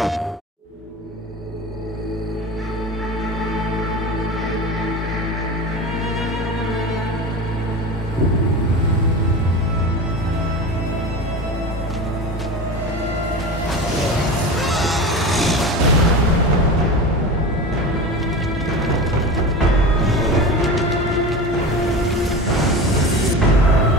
Oh.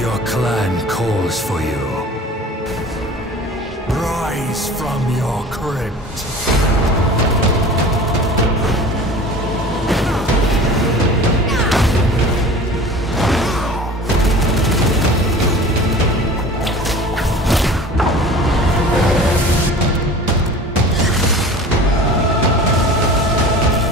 Your clan calls for you. Rise from your crypt.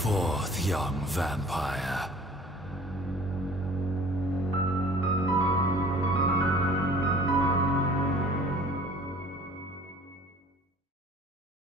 Forth, young vampire.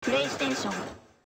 PlayStation